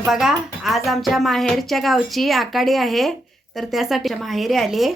तर बघा आज आमच्या माहेरच्या गावची आकाडी आहे. तर त्यासाठी माहेरी आले.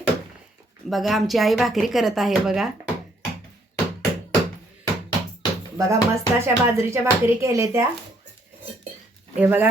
बघा आमची आई भाकरी करत आहे बघा. बघा मस्त अशा बाजरीच्या भाकरी केल्या त्या. हे बघा.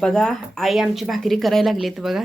बघा आई आमची भाकरी करायला लागलीत बघा.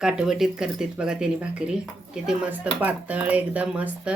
काटवटीत करतेत बघा त्यांनी भाकरी. किती मस्त पातळ एकदम मस्त.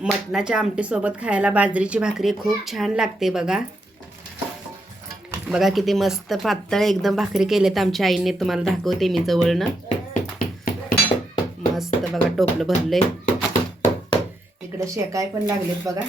मटणाच्या आमटीसोबत खायला बाजरीची भाकरी खूप छान लागते बघा. बघा किती मस्त पातळ एकदम भाकरी केलेत आमच्या आईने तुम्हाला दाखवते मी जवळनं. मस्त बघा टोपलं भरलंय. इकडं शेकाय पण लागलेत बघा.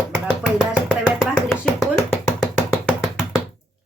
बघा पहिला अशी तव्यात भाकरी शेकून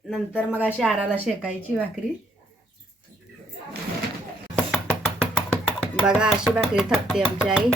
नंतर मग अशी आराला शेकायची भाकरी. बघा अशी भाकरी थापते आमची आई.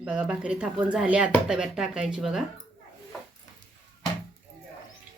बघा भाकरी थापून झाली. आता तव्यात टाकायची बघा.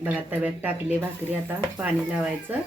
बघा तव्यात टाकली भाकरी. आता पाणी लावायचं.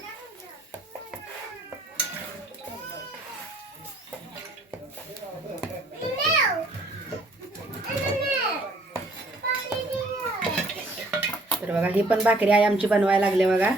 तर बघा ही पण भाकरी आहे आमची बनवायला लागले बघा.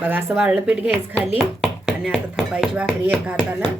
बघा असं वाळलं पीठ घ्यायचं खाली आणि आता थापायची भाकरी एका हातानं.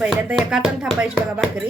पहिल्यांदा एका हातानं थापायची बघा भाकरी.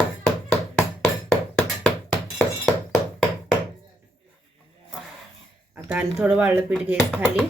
आता आणि थोडं वाळलं पीठ घ्यायचं खाली.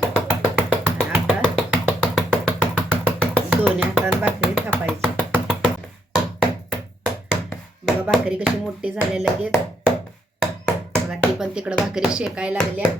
आणि आता दोन्ही हातात भाकरी भाकरी कशी मोठी झाल्या लगेच. बघा ती पण तिकडं भाकरी शेकायला लागल्या.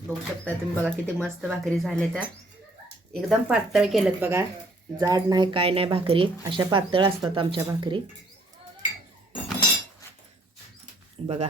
बघू शकता तुम्ही बघा किती मस्त भाकरी झाल्या त्या. एकदम पातळ केल्यात बघा. जाड नाही काय नाही भाकरी. अशा पातळ असतात आमच्या भाकरी. बघा.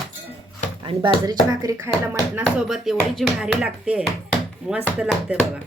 आणि बाजरीची भाकरी खायला मटणासोबत एवढी जी भारी लागते मस्त लागते बघा.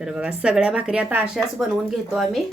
तर बघा सगळ्या भाकरी आता अशाच बनवून घेतो आम्ही.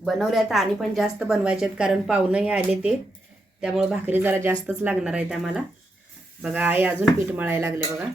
बनवल्या आता आणि पण जास्त बनवायचे आहेत कारण पाहुणंही आले ते. त्यामुळं भाकरी जरा जास्तच लागणार आहेत आम्हाला. बघा आई अजून पीठ मळायला लागले बघा.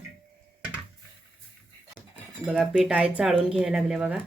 बघा पीठ आई चाळून घ्यायला लागले बघा.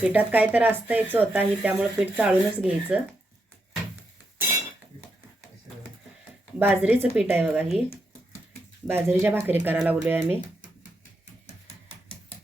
पिठात काय तर असतंय चोताही त्यामुळं पीठ चाळूनच घ्यायचं. बाजरीचं पीठ आहे बघा ही. बाजरीच्या भाकरी करायला लागलोय आम्ही.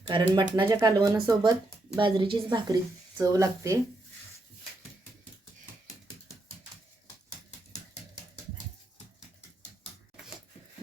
कारण मटणाच्या कालवणासोबत बाजरीचीच भाकरी चव लागते.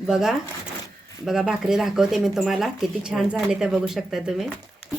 बघा बघा भाकरी दाखवते मी तुम्हाला. किती छान झाले त्या बघू शकता तुम्ही.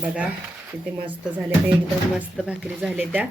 बघा किती मस्त झाले त्या एकदम मस्त भाकरी झाले त्या.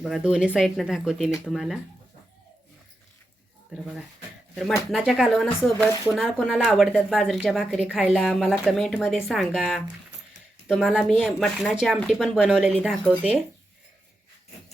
बघा दोन्ही साईडनं दाखवते मी तुम्हाला. तर बघा तर मटणाच्या कालवणासोबत कोणाला कोणाला आवडतात बाजरीच्या भाकरी खायला मला कमेंटमध्ये सांगा. तुम्हाला मी मटणाची आमटी पण बनवलेली दाखवते.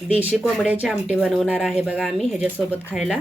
देशी कोंबड्याची आमटी बनवणार आहे बघा आम्ही ह्याच्यासोबत खायला.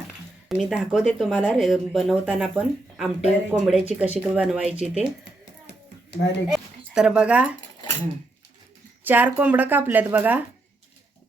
मी दाखवते तुम्हाला रे- बनवताना पण आमटी कोंबड्याची कशी बनवायची ते. तर बघा चार कोंबडं कापल्यात बघा.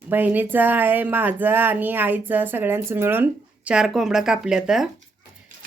बहिणीचं आहे माझं आणि आईचं सगळ्यांचं मिळून चार कोंबडं कापल्यात.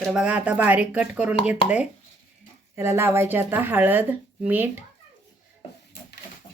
तर बघा आता बारीक कट करून घेतलंय. त्याला लावायचे आता हळद मीठ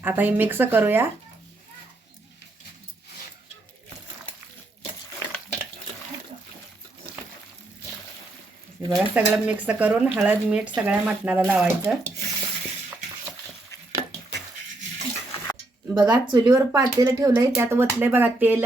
आता हे मिक्स करूया. बघा सगळं मिक्स करून हळद मीठ सगळ्या मटणाला लावायचं. बघा चुलीवर पातेलं ठेवलंय त्यात वतलंय बघा तेल.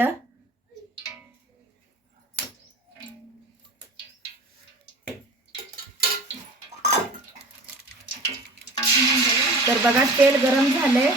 तर बघा तेल गरम झालंय.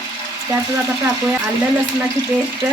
त्यातच आता टाकूया आलं लसणाची पेस्ट.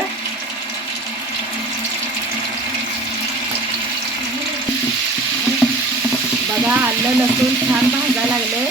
बघा आलं लसूण छान भाजायला लागले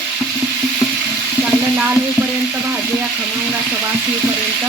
चांगलं लाल होईपर्यंत भाजूया खमंग असं वास येईपर्यंत.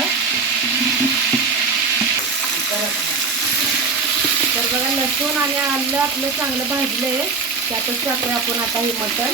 तर बघा लसूण आणि आलं आपलं चांगलं भाजलंय. त्यातच टाकूया आपण आता हे मटण.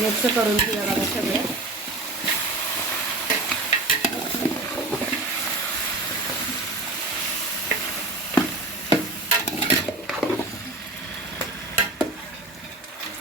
मिक्स करून घेऊया बघा सगळं.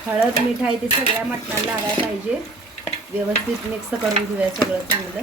हळद मीठ आहे ते सगळ्या मटणाला लागायला पाहिजे. व्यवस्थित मिक्स करून घेऊया सगळं चांगलं.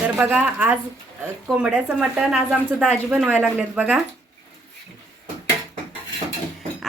तर बघा आज कोंबड्याचं मटण आज आमचं दाजी बनवायला लागलेत बघा.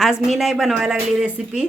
आज मी नाही बनवायला लागली रेसिपी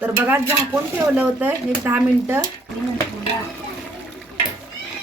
तर बघा झाकून ठेवलं होतं. एक दहा मिनटं.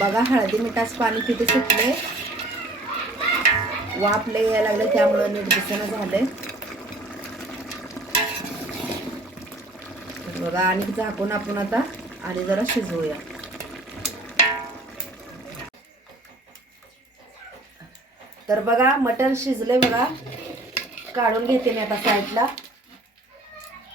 बघा हळदी मिठास पाणी किती सुटले. वाफ लय यायला लागलं त्यामुळं नीट दिसणं झालंय. बघा आणि झाकून आपण आता आणि जरा शिजवूया. तर बघा मटण शिजले बघा. काढून घेते मी आता साईडला.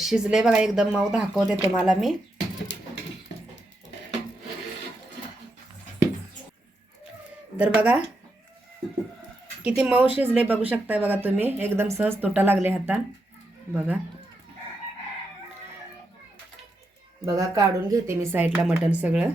शिजले बघा एकदम मऊ दाखवते तुम्हाला मी. तर बघा किती मऊ शिजले बघू शकताय बघा तुम्ही. एकदम सहज तोटा लागले हातात बघा. बघा काढून घेते मी साईडला मटण सगळं.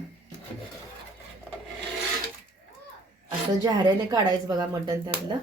असं जहाऱ्याने काढायचं बघा मटण त्यातलं.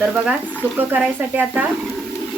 तर बघा सुक करायसाठी आता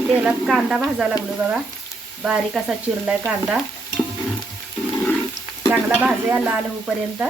तेलात कांदा भाजावा लागलो बघा. बारीक असा चिरलाय कांदा. चांगला भाजूया लाल होईपर्यंत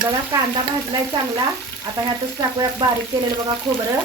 बघा कांदा भाजलाय चांगला. आता ह्यातच टाकूया. बारीक केलेलं बघा खोबरं.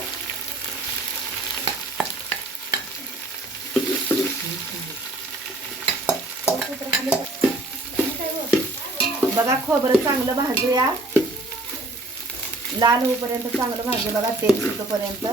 बघा खोबरं चांगलं भाजूया. लाल होईपर्यंत चांगलं भाजू बघा तेल सुटोपर्यंत.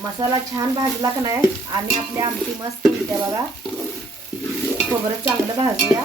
मसाला छान भाजला का नाही? आणि आपली आमटी मस्त होत्या बघा. खोबरं चांगलं भाजूया.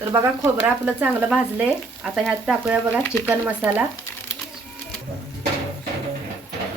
तर बघा खोबरं आपलं चांगलं भाजले आता ह्यात टाकूया बघा चिकन मसाला.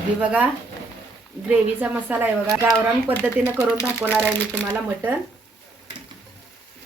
ही बघा ग्रेव्हीचा मसाला आहे बघा. गावरान पद्धतीनं करून दाखवणार आहे मी तुम्हाला मटण.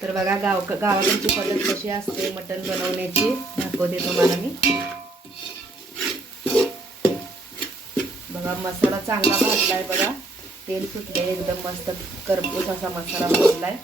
तर बघा गाव गावाकडची पद्धत कशी असते मटण बनवण्याची दाखवते तुम्हाला मी. बघा मसाला चांगला भाजला आहे बघा. तेल सुटले एकदम मस्त करपूस असा मसाला भाजला आहे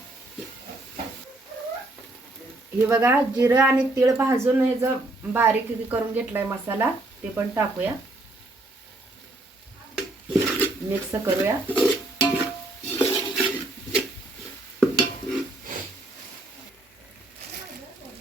हे बघा जिरं आणि तीळ भाजून हे जर बारीक करून घेतलाय मसाला ते पण टाकूया. मिक्स करूया.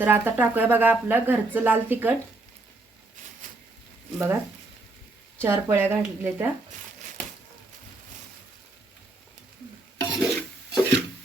तर आता टाकूया बघा आपलं घरचं लाल तिखट. बघा चार पळ्या घातल्या त्या.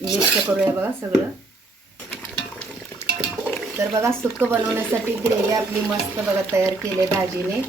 मिक्स करूया बघा सगळं. तर बघा सुक्क बनवण्यासाठी ग्रेव्ही आपली मस्त बघा तयार केली भाजीने.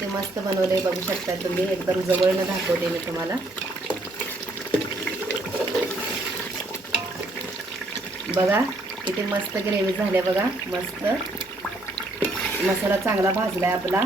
ते मस्त बनवले बघू शकता तुम्ही. एकदम जवळनं दाखवते मी तुम्हाला. बघा किती मस्त ग्रेव्ही झाल्या बघा मस्त. मसाला चांगला भाजलाय आपला.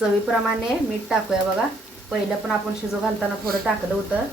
चवीप्रमाणे मीठ टाकूया बघा. पहिलं पण आपण शिजू घालताना थोडं टाकलं होतं.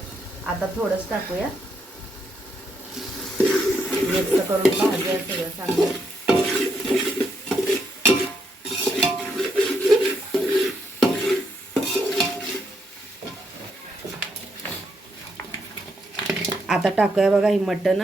आता थोडंच टाकूया. करून भाजूया सगळं चांगलं. आता टाकूया बघा ही मटण.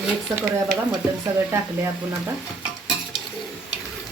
मिक्स करूया बघा मटण सगळं टाकले आपण आता.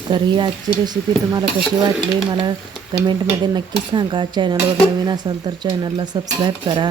तर ही आजची रेसिपी तुम्हाला कशी वाटली मला कमेंटमध्ये नक्कीच सांगा. चॅनलवर नवीन असाल तर चॅनलला सबस्क्राईब करा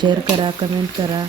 शेअर करा कमेंट करा.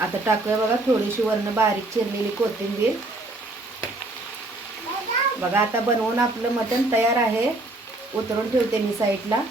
आता टाकूया बघा थोडीशी वरण बारीक चिरलेली कोथिंबीर. बघा आता बनवून आपलं मटण तयार आहे. उतरून ठेवते मी साईडला.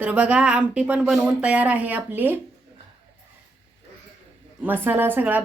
तर बघा आमटी पण बनवून तयार आहे आपली. मसाला सगळा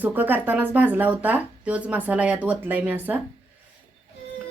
सुकं करतानाच भाजला होता. तोच मसाला यात ओतलाय मी असा.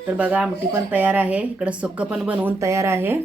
तर बघा आमटी पण तयार आहे. इकडं सुकं पण बनवून तयार आहे.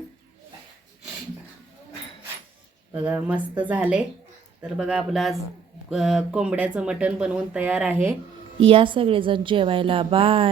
बघा मस्त झाले. तर बघा आपलं आज कोंबड्याचं मटण बनवून तयार आहे. या सगळेजण जेवायला. बाय.